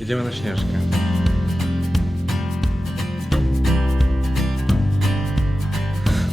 Idziemy na śnieżkę.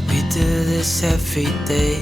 We do this every day,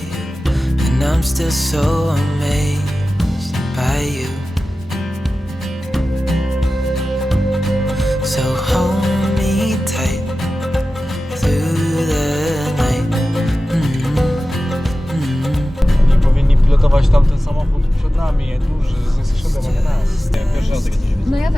and I'm still so amazed by you.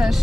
Też.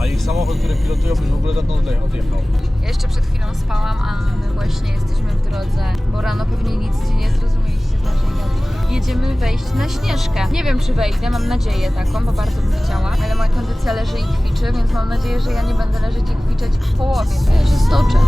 A ich samochód, który pilotują, już w ogóle dawno odje- odjechał. Ja jeszcze przed chwilą spałam, a my właśnie jesteśmy w drodze, bo rano pewnie nic nie zrozumieliście z naszej gadki. Jedziemy wejść na Śnieżkę. Nie wiem, czy wejdę, mam nadzieję taką, bo bardzo bym chciała, ale moja kondycja leży i kwiczy, więc mam nadzieję, że ja nie będę leżeć i kwiczeć w połowie. Ja się stoczę.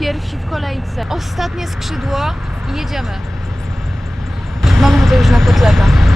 Pierwsi w kolejce. Ostatnie skrzydło i jedziemy. Mam ochotę już na kotleta.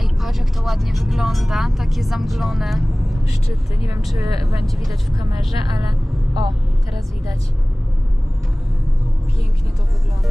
Ej, patrz jak to ładnie wygląda. Takie zamglone szczyty. Nie wiem, czy będzie widać w kamerze, ale o, teraz widać. Pięknie to wygląda.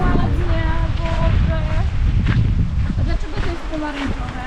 Ładnie, Boże. A dlaczego to jest pomarańczowe?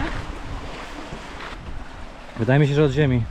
Wydaje mi się, że od ziemi.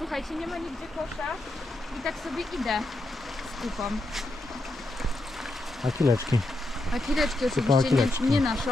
Słuchajcie, nie ma nigdzie kosza i tak sobie idę z kupą. A kileczki. A kileczki Kupa oczywiście nie, nie naszą.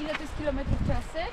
Ile to jest kilometrów trasy?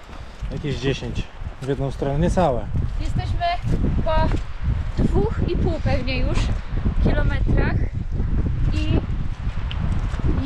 Jakieś 10 w jedną stronę, niecałe. Jesteśmy po dwóch i pół pewnie już kilometrach i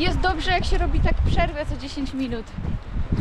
jest dobrze jak się robi tak przerwę co 10 minut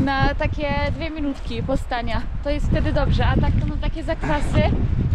na takie dwie minutki postania. To jest wtedy dobrze, a tak to no takie zakwasy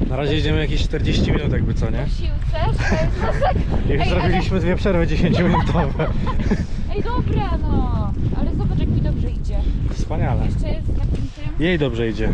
Na razie jedziemy jakieś 40 minut jakby co, nie? siłce, to. Już Ej, zrobiliśmy dwie przerwy 10-minutowe. Ej, dobra no, ale zobacz jak mi dobrze idzie. Wspaniale. Jeszcze jest takim tym. Jej dobrze idzie.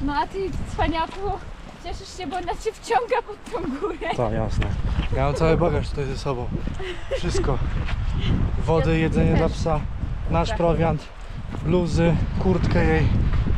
No a ty, cwaniaku, cieszysz się, bo ona cię wciąga pod tą górę. Tak, jasne. Ja mam cały bagaż tutaj ze sobą. Wszystko. Wody, jedzenie dla psa, nasz prowiant, bluzy, kurtkę jej.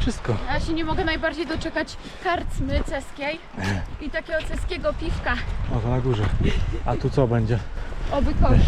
Wszystko. Ja się nie mogę najbardziej doczekać karcmy ceskiej i takiego ceskiego piwka. O, to na górze. A tu co będzie? Oby kosz.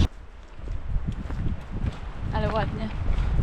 Ale ładnie,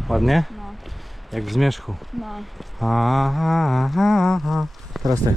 Ładnie? no, Jak w zmierzchu. no. A, a, a, a. Teraz ty.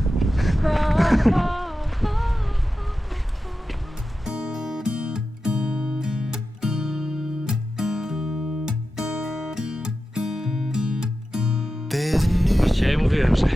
Mówiłem, że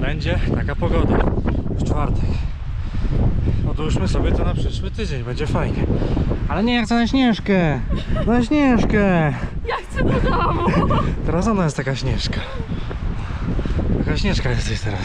będzie taka pogoda w czwartek. Odłóżmy sobie to na przyszły tydzień, będzie fajnie. Ale nie jak to na Śnieżkę! Na Śnieżkę! Ja chcę do domu. Teraz ona jest taka Śnieżka. Taka Śnieżka jesteś teraz.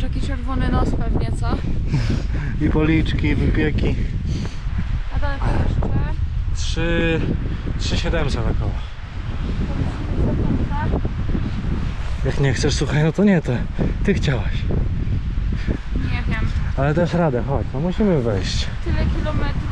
Taki czerwony nos pewnie, co? I policzki, wypieki. A daleko jeszcze? 3... 3700 około. Jak nie chcesz, słuchaj, no to nie, to ty chciałaś. Nie wiem, Ale dasz radę, chodź, no musimy wejść. tyle kilometrów,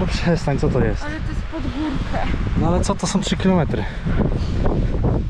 No przestań, co to jest? ale to jest pod górkę. No ale co to są 3 km?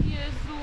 Jezu.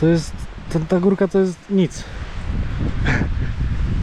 To jest. To, ta górka to jest nic.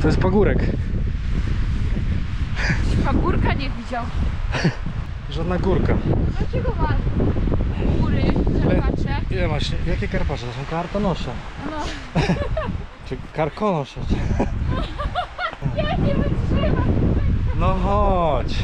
To jest pagórek. Pagórka nie widział. Żadna górka. Jakiego ma góry, karpacze? Ile masz? Jakie karpacze? To są kartonosze. No, Czy karkonosze? ja nie wytrzymam. No chce.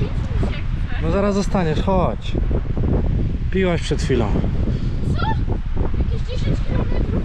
No zaraz zostaniesz, chodź. Piłaś przed chwilą. Co? Jakieś 10 kilometrów?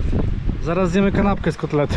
Zaraz zjemy kanapkę z kotlety.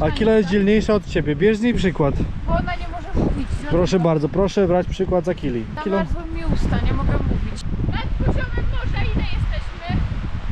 A Kila jest dzielniejsza od ciebie. Bierz z niej przykład. Bo ona nie może mówić. Proszę bardzo, proszę brać przykład za Kili. Kilo... Zamarzły mi usta, nie mogę mówić. Nad poziomem morza ile jesteśmy?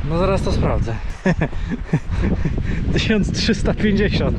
No zaraz to sprawdzę. 1350.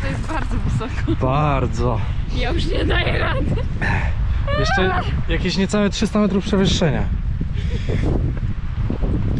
To jest bardzo wysoko. Bardzo. Ja już nie daję rady. Jeszcze jakieś niecałe 300 metrów przewyższenia.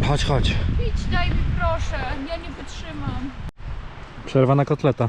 Chodź, chodź. Idź, daj mi proszę, ja nie wytrzymam. Przerwa na kotleta.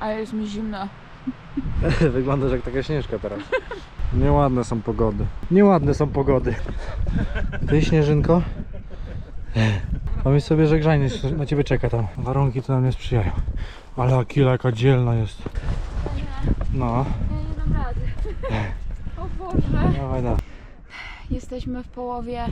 Ale jest mi zimno. Wyglądasz jak taka śnieżka teraz. Nieładne są pogody. Nieładne są pogody. Ty śnieżynko? Pomyśl sobie, że grzanie na ciebie czeka tam. Warunki to nam nie sprzyjają. Ale Akila jaka dzielna jest. No, Ja nie dam rady. O Boże. dawaj, da. Jesteśmy w połowie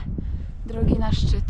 drogi na szczyt.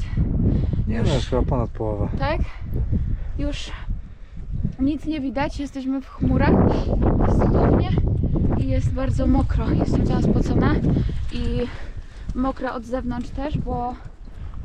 Nie no, już chyba ponad połowa. Tak? Już nic nie widać, jesteśmy w chmurach. Jest cudownie i jest bardzo mokro. Jestem cała spocona i mokra od zewnątrz też, bo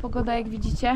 pogoda jak widzicie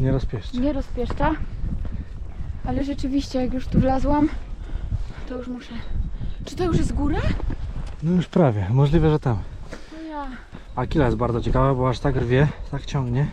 Nie rozpieszcie. nie rozpieszcza. Ale rzeczywiście jak już tu wlazłam, to już muszę... Czy to już jest góra? No już prawie. Możliwe, że tam. No ja. Akila jest bardzo ciekawa, bo aż tak rwie, tak ciągnie.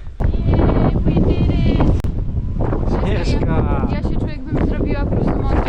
Śnieżka! Ja się czuję jakbym zrobiła po prostu Mount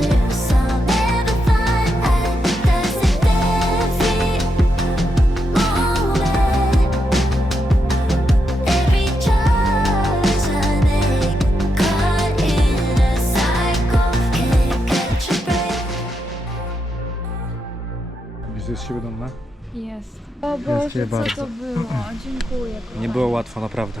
Jest. O Boże, co bardzo. to było? Dziękuję. Nie kochana. było łatwo, naprawdę.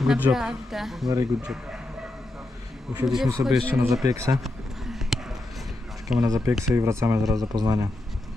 Good job. Naprawdę. Very good job. Usiedliśmy sobie jeszcze na zapieksę. Czekamy na zapieksę i wracamy zaraz do Poznania.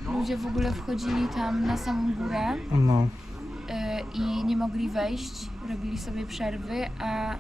Ludzie w ogóle wchodzili tam na samą górę No, y, i nie mogli wejść, robili sobie przerwy, a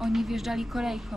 oni wjeżdżali kolejką.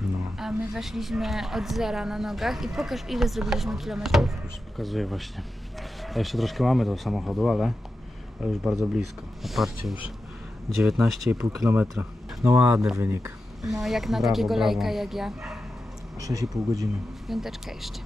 no. A my weszliśmy od zera na nogach i pokaż ile zrobiliśmy kilometrów. Już pokazuję właśnie. Jeszcze troszkę mamy do samochodu, ale, ale już bardzo blisko. Oparcie już 19,5 km. No ładny wynik. No jak na Brawo, takiego brawo. lajka jak ja. 6,5 godziny. Piąteczka jeszcze.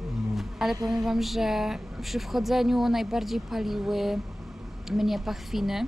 No. Ale powiem wam, że przy wchodzeniu najbardziej paliły mnie pachwiny,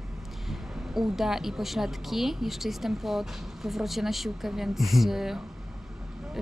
uda i pośladki. Jeszcze jestem po powrocie na siłkę, więc, y,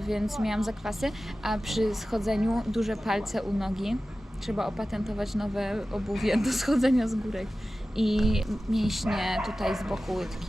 więc miałam zakwasy. A przy schodzeniu duże palce u nogi. Trzeba opatentować nowe obuwie do schodzenia z górek. I mięśnie tutaj z boku łydki.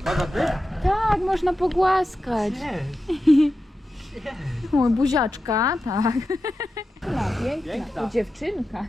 Tak, można pogłaskać. Mój buziaczka, tak. No, piękna. Dziewczynka.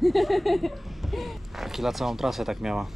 Kila całą trasę tak miała.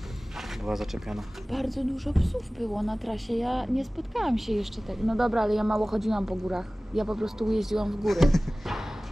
Była zaczepiona. Bardzo dużo psów było na trasie. Ja nie spotkałam się jeszcze tego. No dobra, ale ja mało chodziłam po górach. Ja po prostu jeździłam w góry.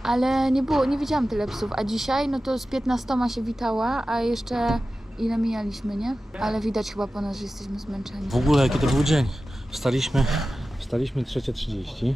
Ale nie było, nie widziałam tyle psów. A dzisiaj, no to z 15 się witała, a jeszcze ile mijaliśmy, nie? Ale widać chyba po nas, że jesteśmy zmęczeni. W ogóle jaki to był dzień. Wstaliśmy, wstaliśmy 3.30.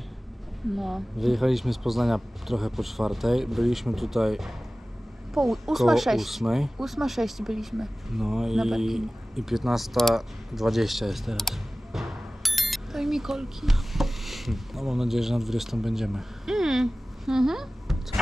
No. Wyjechaliśmy z Poznania trochę po czwartej. Byliśmy tutaj Po ó- koło 8.06. ósmej. 8.06 byliśmy. No i, i 15.20 jest teraz. To i Mikolki. No mam nadzieję, że na 20 będziemy. Mm. Mhm. Co?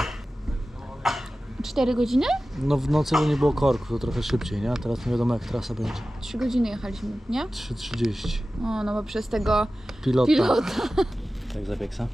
4 godziny? No w nocy to nie było korku, to trochę szybciej, nie? Teraz nie wiadomo jak trasa będzie. 3 godziny jechaliśmy, nie? 3.30. O, no bo przez tego Pilota. pilota. Tak zabiegsa.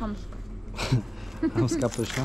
Hamsko. Hamska pyszna.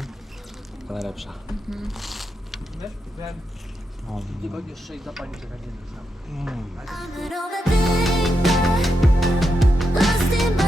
Najlepsza. O, I'm an overthinker, lost in my